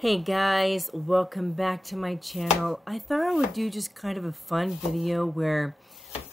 Hey guys, welcome back to my channel. I thought I would do just kind of a fun video where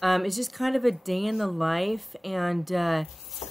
um, it's just kind of a day in the life and uh,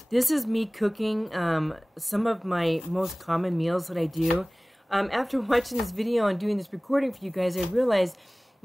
this is me cooking um, some of my most common meals that I do. Um, after watching this video and doing this recording for you guys, I realized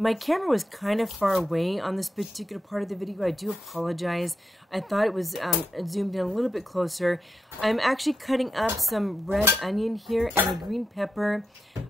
my camera was kind of far away on this particular part of the video. I do apologize. I thought it was um, zoomed in a little bit closer. I'm actually cutting up some red onion here and a green pepper.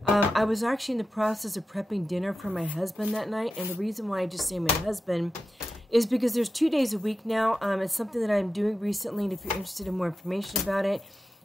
Um, I was actually in the process of prepping dinner for my husband that night. And the reason why I just say my husband is because there's two days a week now. Um, it's something that I'm doing recently. And if you're interested in more information about it,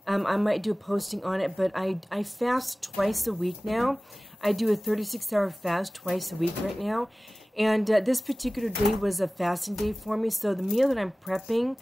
um, I might do a posting on it. But I, I fast twice a week now. I do a 36 hour fast twice a week right now. And uh, this particular day was a fasting day for me. So the meal that I'm prepping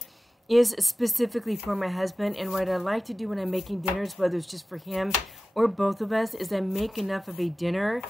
is specifically for my husband. And what I like to do when I'm making dinners, whether it's just for him or both of us, is I make enough of a dinner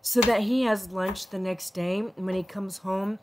so that he has lunch the next day when he comes home.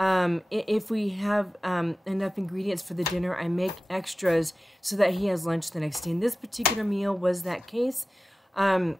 Um, if we have um, enough ingredients for the dinner, I make extras so that he has lunch the next day. And this particular meal was that case. Um,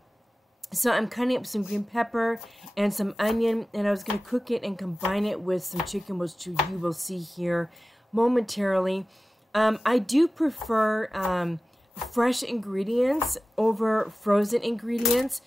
so I'm cutting up some green pepper and some onion, and I was going to cook it and combine it with some chicken, which you will see here momentarily. Um, I do prefer um, fresh ingredients over frozen ingredients.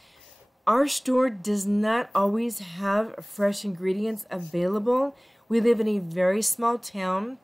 Our store does not always have fresh ingredients available. We live in a very small town,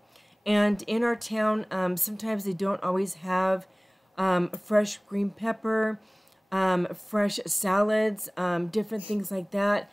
and in our town, um, sometimes they don't always have um, fresh green pepper, um, fresh salads, um, different things like that.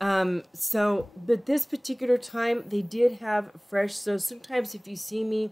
Um, so, but this particular time, they did have fresh. So sometimes if you see me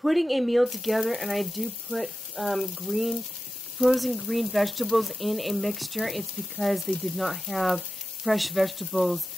putting a meal together and I do put um, green, frozen green vegetables in a mixture, it's because they did not have fresh vegetables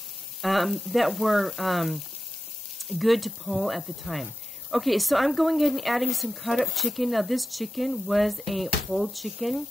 um, that were um, good to pull at the time. Okay, so I'm going ahead and adding some cut up chicken. Now this chicken was a whole chicken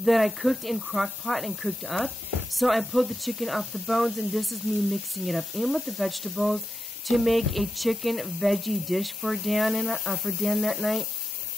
that I cooked in crock pot and cooked up. So I pulled the chicken off the bones and this is me mixing it up in with the vegetables to make a chicken veggie dish for Dan and uh, for Dan that night.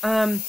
Um,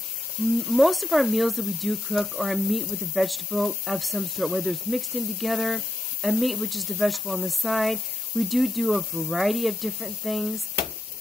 most of our meals that we do cook are a meat with a vegetable of some sort, whether it's mixed in together, a meat which is the vegetable on the side. We do do a variety of different things.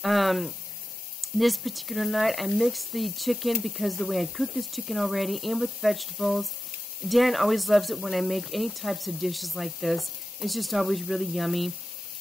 Um, this particular night, I mixed the chicken because the way I cooked this chicken already and with vegetables Dan always loves it when I make any types of dishes like this. It's just always really yummy.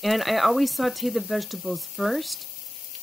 And I always saute the vegetables first.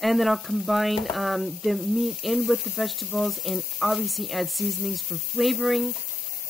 And then I'll combine um, the meat in with the vegetables and obviously add seasonings for flavoring.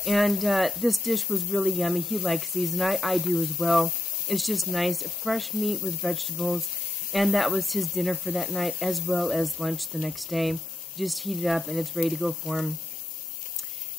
And uh, this dish was really yummy. He likes these and I, I do as well. It's just nice. Fresh meat with vegetables. And that was his dinner for that night as well as lunch the next day. Just heat it up and it's ready to go for him.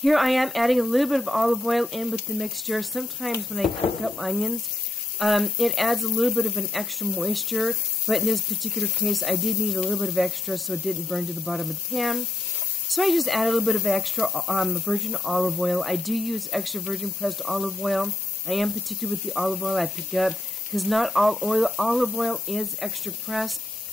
Here I am adding a little bit of olive oil in with the mixture. Sometimes when I cook up onions, um, it adds a little bit of an extra moisture, but in this particular case, I did need a little bit of extra so it didn't burn to the bottom of the pan. So I just add a little bit of extra um, virgin olive oil. I do use extra virgin pressed olive oil. I am particular with the olive oil I pick up because not all oil, olive oil is extra pressed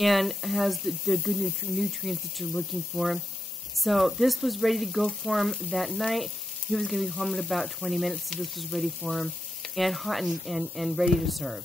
and has the, the good nutri nutrients that you're looking for. So this was ready to go for him that night. He was going to be home in about 20 minutes, so this was ready for him and hot and, and, and ready to serve.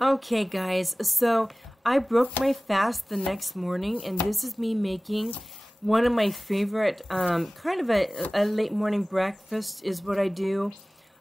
Okay, guys, so I broke my fast the next morning, and this is me making one of my favorite, um, kind of a, a late morning breakfast is what I do.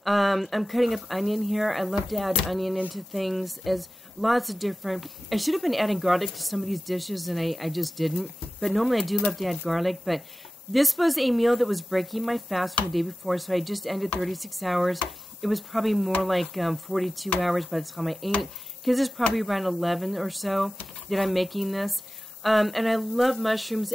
Um, I'm cutting up onion here. I love to add onion into things as lots of different. I should have been adding garlic to some of these dishes, and I, I just didn't. But normally I do love to add garlic. But this was a meal that was breaking my fast from the day before, so I just ended 36 hours. It was probably more like um, 42 hours by the time I ate, because it's probably around 11 or so that I'm making this. Um, and I love mushrooms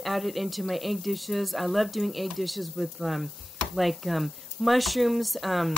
added into my egg dishes. I love doing egg dishes with um, like um, mushrooms, um,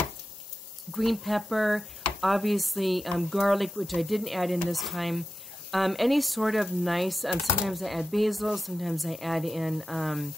green pepper, obviously um, garlic, which I didn't add in this time. Um, any sort of nice, um, sometimes I add basil, sometimes I add in um,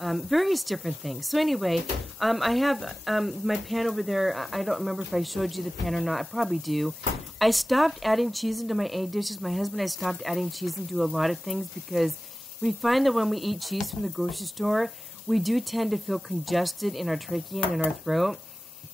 um, various different things. So anyway, um, I have my pan over there. I don't remember if I showed you the pan or not. I probably do. I stopped adding cheese into my egg dishes. My husband and I stopped adding cheese into a lot of things because we find that when we eat cheese from the grocery store, we do tend to feel congested in our trachea and in our throat.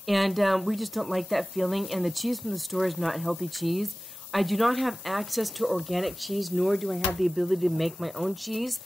And um, we just don't like that feeling. And the cheese from the store is not healthy cheese. I do not have access to organic cheese, nor do I have the ability to make my own cheese.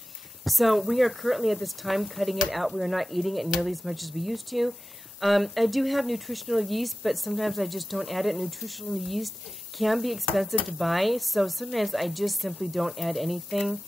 So we are currently at this time cutting it out. We are not eating it nearly as much as we used to. Um, I do have nutritional yeast, but sometimes I just don't add it. Nutritional yeast can be expensive to buy, so sometimes I just simply don't add anything,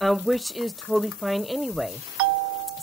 uh, which is totally fine anyway.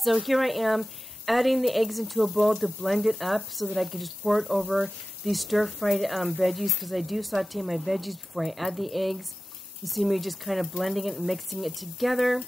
So here I am adding the eggs into a bowl to blend it up so that I can just pour it over these stir-fried um, veggies because I do saute my veggies before I add the eggs. You see me just kind of blending it and mixing it together.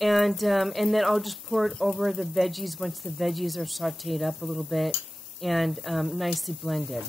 And, um, and then I'll just pour it over the veggies once the veggies are sauteed up a little bit and um, nicely blended.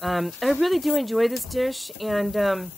Um, I really do enjoy this dish, and um,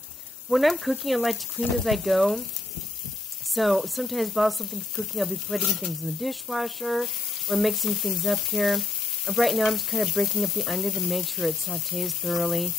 when I'm cooking, I like to clean as I go. So sometimes while something's cooking, I'll be putting things in the dishwasher or mixing things up here. Uh, right now, I'm just kind of breaking up the onion to make sure it sautés thoroughly.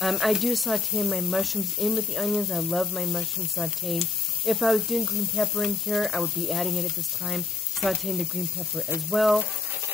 Um, I do saute my mushrooms in with the onions. I love my mushrooms sauteed. If I was doing green pepper in here, I would be adding it at this time, sauteing the green pepper as well.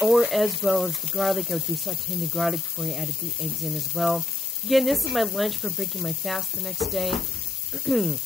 Or as well as the garlic, I would be sauteing the garlic before I added the eggs in as well. Again, this is my lunch for breaking my fast the next day.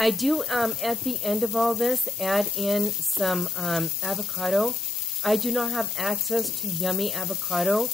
I do, um, at the end of all this, add in some um, avocado. I do not have access to yummy avocado.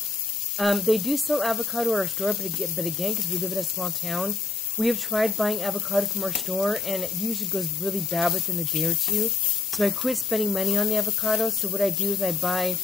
Um, they do sell avocado at our store, but again, but again, because we live in a small town, we have tried buying avocado from our store, and it usually goes really bad within a day or two. So I quit spending money on the avocado. So what I do is I buy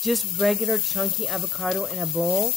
just regular chunky avocado in a bowl,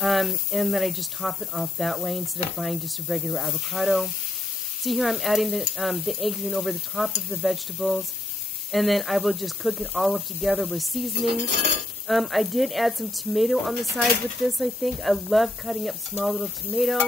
um, and then I just top it off that way instead of buying just a regular avocado. See here, I'm adding the, um, the eggs in over the top of the vegetables, and then I will just cook it all up together with seasoning. Um, I did add some tomato on the side with this, I think. I love cutting up small little tomato.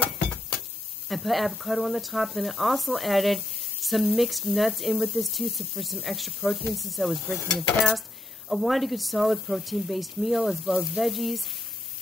I put avocado on the top, and I also added some mixed nuts in with this too, so for some extra protein since I was breaking it fast. I wanted a good solid protein-based meal as well as veggies.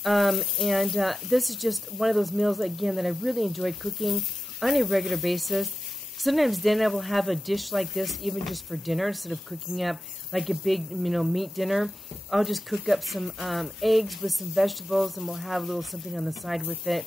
Um, and uh, this is just one of those meals, again, that I really enjoy cooking on a regular basis. Sometimes then I will have a dish like this even just for dinner instead of cooking up like a big, you know, meat dinner. I'll just cook up some um, eggs with some vegetables and we'll have a little something on the side with it.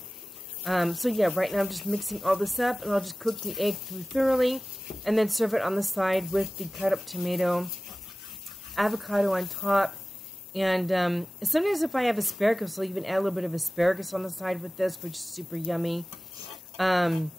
Um, so yeah, right now I'm just mixing all this up and I'll just cook the egg through thoroughly and then serve it on the side with the cut up tomato, avocado on top. And um, sometimes if I have asparagus, I'll even add a little bit of asparagus on the side with this, which is super yummy. Um,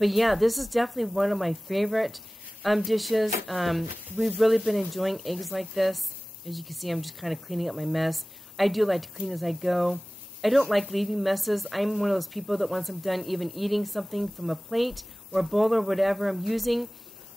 but yeah, this is definitely one of my favorite um, dishes. Um, we've really been enjoying eggs like this. As you can see, I'm just kind of cleaning up my mess. I do like to clean as I go. I don't like leaving messes. I'm one of those people that once I'm done even eating something from a plate or a bowl or whatever I'm using,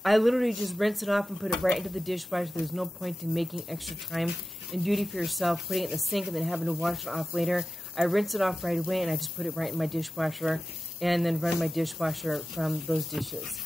I literally just rinse it off and put it right into the dishwasher. There's no point in making extra time and duty for yourself, putting it in the sink and then having to wash it off later. I rinse it off right away and I just put it right in my dishwasher and then run my dishwasher from those dishes.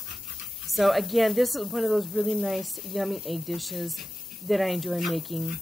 So again, this is one of those really nice, yummy egg dishes that I enjoy making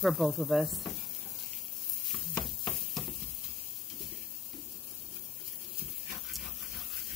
for both of us.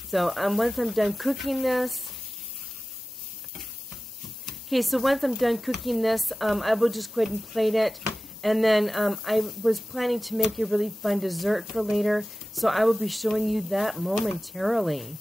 So um, once I'm done cooking this, okay, so once I'm done cooking this, um, I will just go ahead and plate it. And then um, I was planning to make a really fun dessert for later, so I will be showing you that momentarily.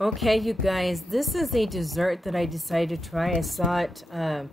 Okay, you guys, this is a dessert that I decided to try. I saw it um,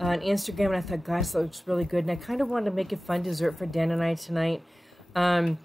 on Instagram, and I thought, gosh, that looks really good. And I kind of wanted to make a fun dessert for Dan and I tonight. Um,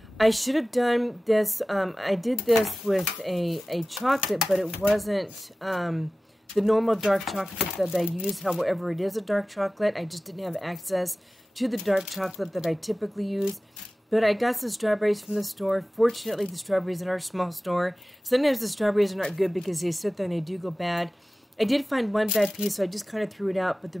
I should have done this. Um, I did this with a, a chocolate, but it wasn't um, the normal dark chocolate that I use. However, it is a dark chocolate. I just didn't have access to the dark chocolate that I typically use. But I got some strawberries from the store. Fortunately, the strawberries in our small store. Sometimes the strawberries are not good because they sit there and they do go bad. I did find one bad piece, so I just kind of threw it out, but the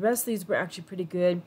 rest of these were actually pretty good.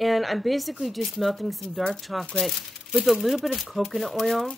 And I'm basically just melting some dark chocolate with a little bit of coconut oil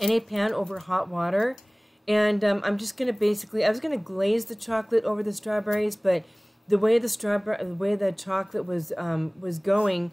in a pan over hot water. And um, I'm just going to basically, I was to glaze the chocolate over the strawberries, but the way the strawberry, the way the chocolate was um, was going,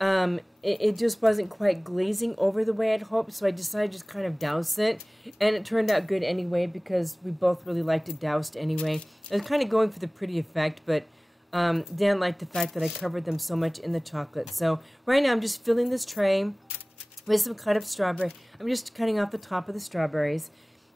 um, it, it, just wasn't quite glazing over the way I'd hoped, so I decided to just kind of douse it. And it turned out good anyway because we both really liked it doused anyway. I was kind of going for the pretty effect, but um, Dan liked the fact that I covered them so much in the chocolate. So right now I'm just filling this tray with some cut up strawberry. I'm just cutting off the top of the strawberries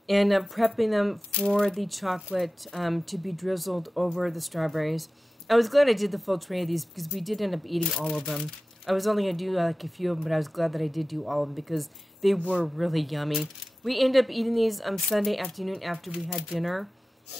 and uh, prepping them for the chocolate um, to be drizzled over the strawberries. I was glad I did the full tray of these because we did end up eating all of them. I was only going to do like a few of them, but I was glad that I did do all of them because they were really yummy. We ended up eating these um, Sunday afternoon after we had dinner,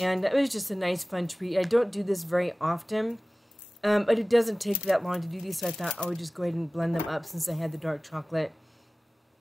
and it was just a nice, fun treat. I don't do this very often, um, but it doesn't take that long to do these, so I thought I would just go ahead and blend them up since I had the dark chocolate.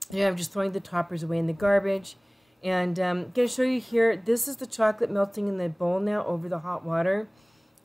Yeah, I'm just throwing the toppers away in the garbage. And I'm um, going to show you here, this is the chocolate melting in the bowl now over the hot water.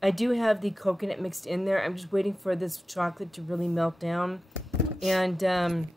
I do have the coconut mixed in there. I'm just waiting for this chocolate to really melt down. And um,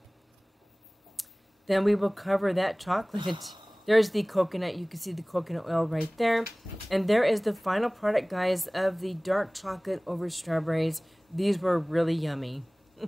then we will cover that chocolate. There's the coconut. You can see the coconut oil right there. And there is the final product, guys, of the dark chocolate over strawberries. These were really yummy.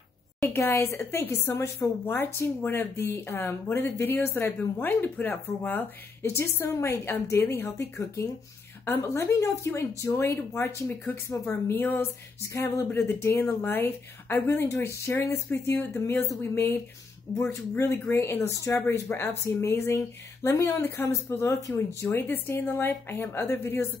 Hey guys, thank you so much for watching one of the um, one of the videos that I've been wanting to put out for a while. It's just some of my um, daily healthy cooking. Um, let me know if you enjoyed watching me cook some of our meals, just kind of a little bit of the day in the life. I really enjoyed sharing this with you. The meals that we made worked really great and those strawberries were absolutely amazing. Let me know in the comments below if you enjoyed this day in the life. I have other videos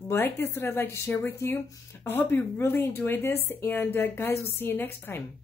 like this that I'd like to share with you. I hope you really enjoyed this and uh, guys, we'll see you next time.